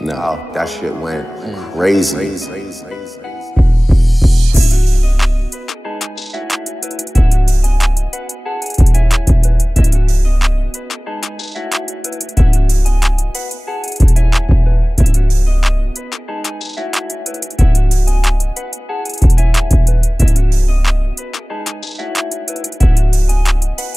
No, that shit went crazy.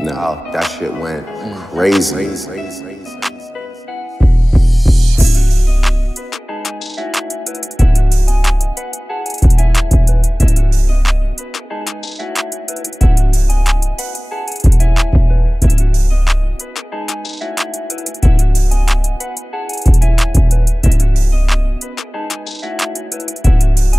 No, that shit went crazy.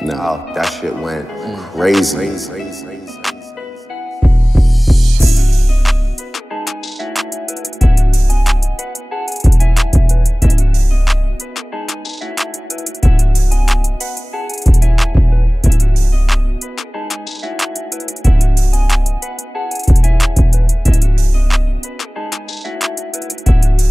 No, that shit went crazy.